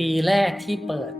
ปีแรกที่เปิด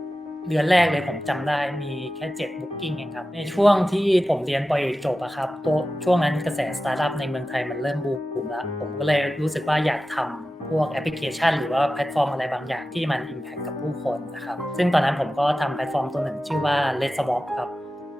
เดือนแรกเลยผมจำได้มีแค่7 Booking เองครับ ในช่วงที่ผมเรียนปอเอกจบอะครับตัวช่วงนั้นกระแสสตาร์ทอัพในเมืองไทยมันเริ่มบูมแล้ว ผมก็เลยรู้สึกว่าอยากทำพวกแอปพลิเคชัน หรือว่าแพลตฟอร์มอะไรบางอย่างที่มัน Impact กับผู้คนนะครับ ซึ่งตอนนั้นผมก็ทำแพลตฟอร์มตัวหนึ่งชื่อว่า Let's Swap ครับ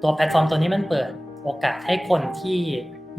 ตัวแพลตฟอร์มตัวนี้มันเปิดโอกาสให้คนที่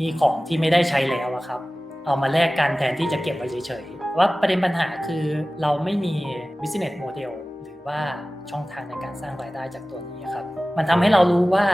มีของที่ไม่ได้ใช้แล้วอะครับ เอามาแลกกันแทนที่จะเก็บไว้เฉยๆ ว่าประเด็นปัญหาคือเราไม่มี business model หรือว่าช่องทางในการสร้างรายได้จากตัวนี้ครับ มันทำให้เรารู้ว่า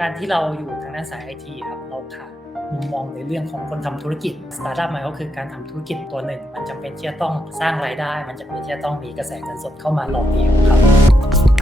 การที่เราอยู่ทางด้านสายไอทีครับเราขาดมุมมองในเรื่องของคนทำธุรกิจสตาร์ทอัพมันก็คือการทำธุรกิจตัวหนึ่ง มันจำเป็นที่จะต้องสร้างรายได้ มันจำเป็นที่จะต้องมีกระแสเงินสดเข้ามาหล่อเลี้ยงครับ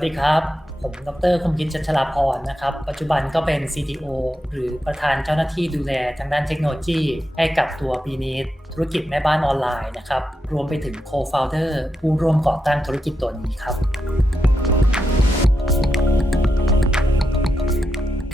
สวัสดีครับ ผมดรคมกิจชัชลาพรนะครับ ปัจจุบันก็เป็น CTO หรือประธานเจ้าหน้าที่ดูแลทางด้านเทคโนโลยี ให้กับตัวปีนี้ธุรกิจแม่บ้านออนไลน์นะครับ รวมไปถึง Co-founder ผู้ร่วมก่อตั้งธุรกิจตัวนี้ครับ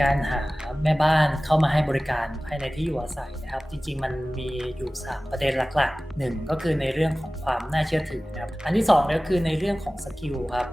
การหาแม่บ้านเข้ามาให้บริการภายในที่อยู่อาศัยนะครับ จริง ๆ มันมีอยู่ 3 ประเด็นหลักๆหนึ่งก็คือในเรื่องของความน่าเชื่อถือนะครับ อันที่2ก็คือในเรื่องของสกิลครับ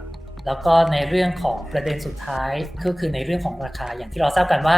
แล้วก็ในเรื่องของประเด็นสุดท้ายก็คือในเรื่องของราคาอย่างที่เราทราบกันว่า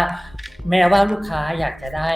แม้ว่าลูกค้าอยากจะได้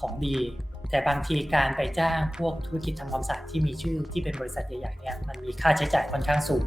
ของดี แต่บางทีการไปจ้างพวกธุรกิจทำความสะอาดที่มีชื่อที่เป็นบริษัทใหญ่ๆเนี่ยมันมีค่าใช้จ่ายค่อนข้างสูง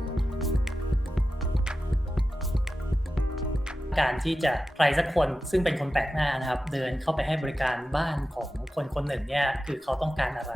การที่จะใครสักคนซึ่งเป็นคนแปลกหน้านะครับ เดินเข้าไปให้บริการบ้านของคนคนหนึ่งเนี่ยคือเขาต้องการอะไร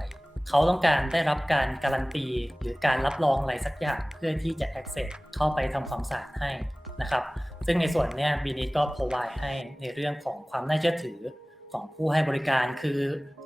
เขาต้องการได้รับการการันตี หรือการรับรองอะไรสักอย่างเพื่อที่จะ access เข้าไปทำความสะอาดให้นะครับ ซึ่งในส่วนนี้บีนิก็ provide ให้ในเรื่องของความน่าเชื่อถือของผู้ให้บริการคือ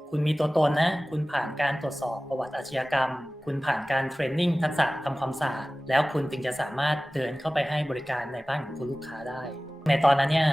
คุณมีตัวตนนะ คุณผ่านการตรวจสอบประวัติอาชญากรรม คุณผ่านการเทรนนิ่งทักษะทำความสะอาดแล้วคุณถึงจะสามารถเดินเข้าไปให้บริการในบ้านของคุณลูกค้าได้ ในตอนนั้นเนี่ย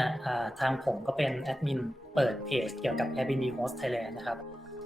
ทางผมก็เป็นแอดมินเปิดเพจเกี่ยวกับ Airbnb Host Thailand นะครับ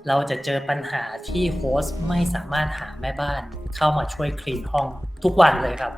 เราจะเจอปัญหาที่โฮสต์ไม่สามารถหาแม่บ้าน เข้ามาช่วยคลีนห้องทุกวันเลยครับ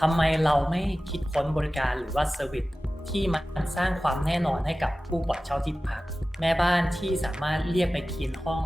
ทำไมเราไม่คิดค้นบริการหรือว่าเซอร์วิสที่มันสร้างความแน่นอนให้กับผู้ปล่อยเช่าที่พัก แม่บ้านที่สามารถเรียกไปคลีนห้อง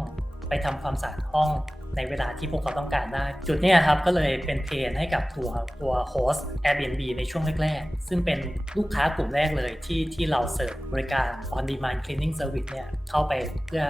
ไปทำความสะอาดห้องในเวลาที่พวกเขาต้องการได้ จุดนี้ครับก็เลยเป็นเพนให้กับตัวตัวโฮสต์ Airbnb ในช่วงแรกๆ ซึ่งเป็นลูกค้ากลุ่มแรกเลยที่ที่เราเสิร์ฟบริการ on demand cleaning service เนี่ยเข้าไปเพื่อ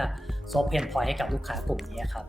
โซฟเพนพอยให้กับลูกค้ากลุ่มนี้ครับ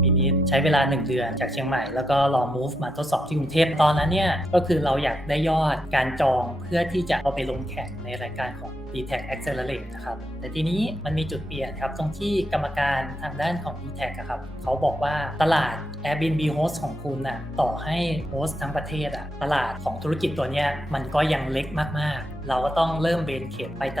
ปีนี้ใช้เวลา 1 เดือนจากเชียงใหม่แล้วก็ลอง move มาทดสอบที่กรุงเทพตอนนั้นเนี่ยก็คือเราอยากได้ยอดการจองเพื่อที่จะเอาไปลงแข่งในรายการของ d t a c Accelerate นะครับ แต่ทีนี้มันมีจุดเปลี่ยนครับ ตรงที่กรรมการทางด้านของ d t a c ครับ เขาบอกว่าตลาด Airbnb Host ของคุณน่ะต่อให้โฮสต์ทั้งประเทศอะตลาดของธุรกิจตัวเนี้ยมันก็ยังเล็กมากๆ เราก็ต้องเริ่มเบนเขตไปต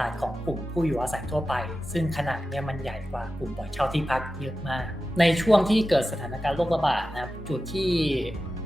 ลาดของกลุ่มผู้อยู่อาศัยทั่วไป ซึ่งขนาดเนี่ยมันใหญ่กว่ากลุ่มปล่อยเช่าที่พักเยอะมาก ในช่วงที่เกิดสถานการณ์โรคระบาดนะครับจุดที่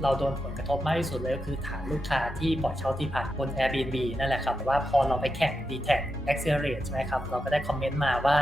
เราโดนผลกระทบมากที่สุดเลยก็คือฐานลูกค้าที่ปล่อยเช่าที่พักบน Airbnb นั่นแหละครับแต่ว่าพอเราไปแข่ง d t a c Accelerate ใช่ไหมครับ เราก็ได้คอมเมนต์มาว่า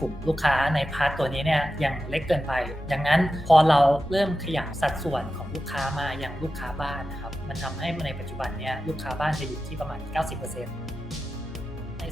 กลุ่มลูกค้าในพาร์ทตัวนี้เนี่ยยังเล็กเกินไป ดังนั้นพอเราเริ่มขยายสัดส่วนของลูกค้ามาอย่างลูกค้าบ้านนะครับ มันทำให้ในปัจจุบันเนี่ยลูกค้าบ้านจะอยู่ที่ประมาณ 90%ใน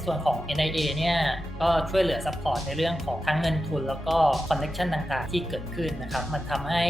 ส่วนของ NIA เนี่ยก็ช่วยเหลือซัพพอร์ตในเรื่องของทั้งเงินทุน แล้วก็คอนเน c ชันต่างๆ ที่เกิดขึ้นนะครับ มันทำให้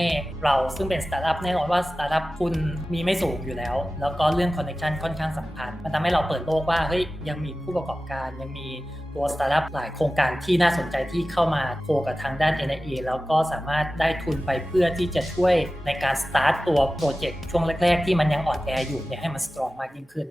เราซึ่งเป็นสตาร์ทอัพแน่นอนว่าสตาร์ทอัพคุณมีไม่สูงอยู่แล้ว แล้วก็เรื่องคอนเน c ชันค่อนข้างสำคัญ มันทำให้เราเปิดโลกว่าเฮ้ยยังมีผู้ประกอบการยังมีตัวสตาร์ทอัพหลายโครงการที่น่าสนใจที่เข้ามาโคกับทางด้าน NIA แล้วก็สามารถได้ทุนไปเพื่อที่จะช่วยในการสตาร์ตตัวโปรเจกต์ช่วงแรก ๆ ที่มันยังอ่อนแออยู่เนี่ยให้มันสตรองมากยิ่งขึ้น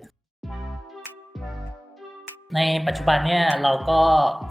ในปัจจุบันเนี่ยเราก็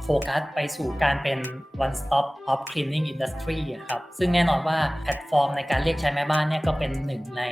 โฟกัสไปสู่การเป็น one stop of cleaning industry ครับ ซึ่งแน่นอนว่าแพลตฟอร์มในการเรียกใช้แม่บ้านเนี่ยก็เป็นหนึ่งใน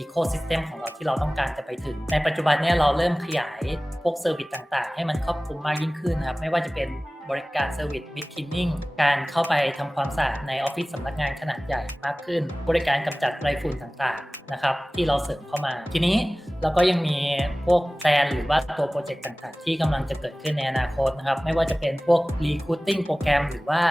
ecosystem ของเราที่เราต้องการจะไปถึง ในปัจจุบันเนี่ยเราเริ่มขยายพวกเซอร์วิสต่างๆ ให้มันครอบคลุมมากยิ่งขึ้นครับ ไม่ว่าจะเป็น บริการเซอร์วิสบิ๊กคินนิ่งการเข้าไปทำความสะอาดในออฟฟิศสำนักงานขนาดใหญ่มากขึ้น บริการกำจัดไรฝุ่นต่างๆนะครับที่เราเสริมเข้ามา ทีนี้เราก็ยังมีพวกแพลนหรือว่าตัวโปรเจกต์ต่างๆ ที่กำลังจะเกิดขึ้นในอนาคตนะครับไม่ว่าจะเป็นพวก recruiting โปรแกรม หรือว่า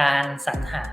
การสรรหา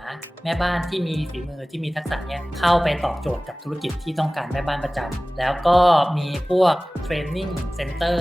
แม่บ้านที่มีฝีมือที่มีทักษะเนี้ยเข้าไปตอบโจทย์กับธุรกิจที่ต้องการแม่บ้านประจำแล้วก็มีพวก training center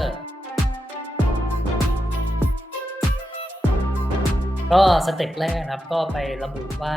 ก็สเต็ปแรกนะครับก็ไประบุว่า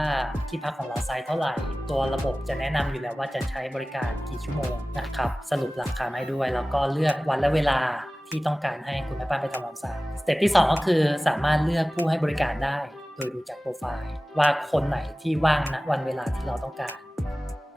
ที่พักของเราไซส์เท่าไหร่ ตัวระบบจะแนะนำอยู่แล้วว่าจะใช้บริการกี่ชั่วโมงนะครับสรุปราคาให้ด้วย แล้วก็เลือกวันและเวลาที่ต้องการให้คุณแม่บ้านไปทำความสะอาดสเต็ปที่ 2 ก็คือสามารถเลือกผู้ให้บริการได้ โดยดูจากโปรไฟล์ ว่าคนไหนที่ว่างณวันเวลาที่เราต้องการ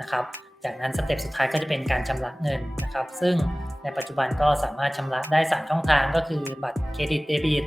นะครับจากนั้นสเต็ปสุดท้ายก็จะเป็นการชำระเงินนะครับ ซึ่งในปัจจุบันก็สามารถชำระได้3ช่องทางก็คือบัตรเครดิตเดบิต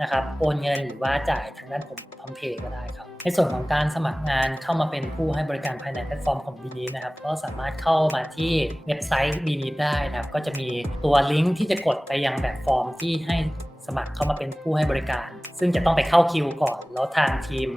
นะครับโอนเงินหรือว่าจ่ายทางด้านผมพร้อมเพย์ก็ได้ครับ ในส่วนของการสมัครงานเข้ามาเป็นผู้ให้บริการภายในแพลตฟอร์มของ b ีนีนะครับก็สามารถเข้ามาที่เว็บไซต์ b ีนีได้นะครับ ก็จะมีตัวลิงก์ที่จะกดไปยังแบบฟอร์มที่ให้สมัครเข้ามาเป็นผู้ให้บริการ ซึ่งจะต้องไปเข้าคิวก่อน แล้วทางทีม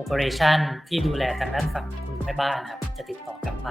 Operation ที่ดูแลทางด้านฝั่งคุณแม่บ้านนะครับ จะติดต่อกลับไป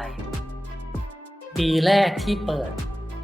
ปีแรกที่เปิด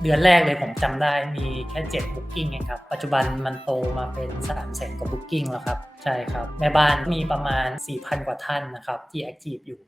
เดือนแรกเลยผมจำได้มีแค่7 Booking เองครับ ปัจจุบันมันโตมาเป็น3แสนกว่า Booking แล้วครับ ใช่ครับ แม่บ้านมีประมาณ 4,000 กว่าท่านนะครับ ที่ Active อยู่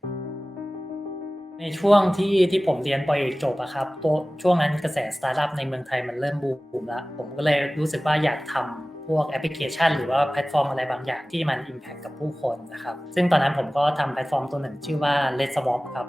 ในช่วงที่ที่ผมเรียนปอเอกจบอะครับตัวช่วงนั้นกระแสสตาร์ทอัพในเมืองไทยมันเริ่มบูมแล้ว ผมก็เลยรู้สึกว่าอยากทำพวกแอปพลิเคชัน หรือว่าแพลตฟอร์มอะไรบางอย่างที่มัน Impact กับผู้คนนะครับ ซึ่งตอนนั้นผมก็ทำแพลตฟอร์มตัวหนึ่งชื่อว่า Let's Swap ครับ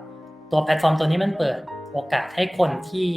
ตัวแพลตฟอร์มตัวนี้มันเปิดโอกาสให้คนที่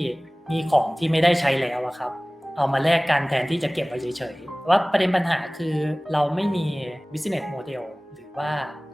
มีของที่ไม่ได้ใช้แล้วอะครับ เอามาแลกกันแทนที่จะเก็บไว้เฉยๆ ว่าประเด็นปัญหาคือเราไม่มี business model หรือว่า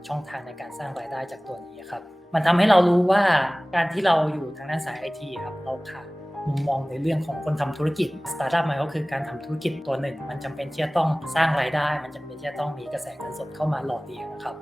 ช่องทางในการสร้างรายได้จากตัวนี้ครับ มันทำให้เรารู้ว่าการที่เราอยู่ทางด้านสายไอทีครับเราขาดมุมมองในเรื่องของคนทำธุรกิจสตาร์ทอัพมันก็คือการทำธุรกิจตัวหนึ่ง มันจำเป็นที่จะต้องสร้างรายได้ มันจำเป็นที่จะต้องมีกระแสเงินสดเข้ามาหล่อเลี้ยงนะครับ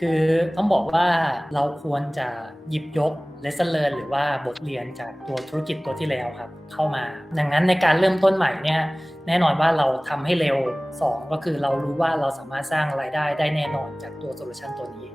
คือต้องบอกว่าเราควรจะหยิบยก lesson learn หรือว่าบทเรียนจากตัวธุรกิจตัวที่แล้วครับ เข้ามา ดังนั้นในการเริ่มต้นใหม่เนี่ยแน่นอนว่าเราทำให้เร็ว 2 ก็คือเรารู้ว่าเราสามารถสร้างรายได้ได้แน่นอนจากตัวโซลูชันตัวนี้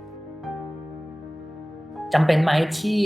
จำเป็นไหมที่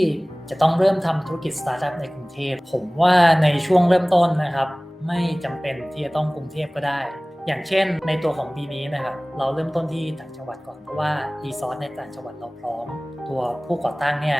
จะต้องเริ่มทำธุรกิจสตาร์ทอัพในกรุงเทพผมว่าในช่วงเริ่มต้นนะครับ ไม่จำเป็นที่จะต้องกรุงเทพก็ได้ อย่างเช่นในตัวของปีนี้นะครับเราเริ่มต้นที่ต่างจังหวัดก่อนเพราะว่ารีซอสในต่างจังหวัดเราพร้อม ตัวผู้ก่อตั้งเนี่ย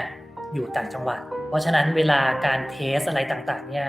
อยู่ต่างจังหวัด เพราะฉะนั้นเวลาการเทสอะไรต่างๆเนี่ย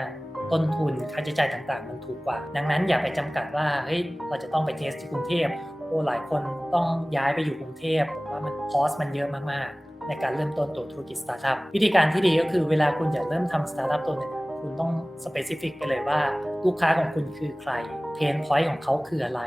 ต้นทุนค่าใช้จ่ายต่างๆ มันถูกกว่า ดังนั้นอย่าไปจำกัดว่าเฮ้ยเราจะต้องไปเทสที่กรุงเทพโอ้หลายคนต้องย้ายไปอยู่กรุงเทพผมว่ามันคอสมันเยอะมากๆ ในการเริ่มต้นตัวธุรกิจสตาร์ทอัพวิธีการที่ดีก็คือเวลาคุณจะเริ่มทำสตาร์ทอัพตัวนึ่งคุณต้องสเปซิฟิกไปเลยว่าลูกค้าของคุณคือใคร เพนพอยต์ของเขาคืออะไร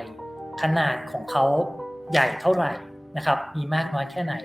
ขนาดของเขาใหญ่เท่าไหร่นะครับ มีมากน้อยแค่ไหน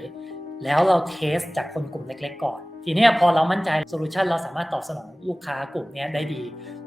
แล้วเราเทสจากคนกลุ่มเล็ก ๆ ก่อน ทีนี้พอเรามั่นใจโซลูชันเราสามารถตอบสนองลูกค้ากลุ่มนี้ได้ดี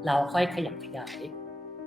เราค่อยขยับขยาย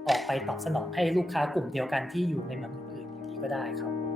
ออกไปตอบสนองให้ลูกค้ากลุ่มเดียวกันที่อยู่ในเมืองอื่นๆอย่างนี้ก็ได้ครับ